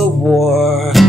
the war.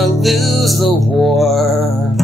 gonna lose the war.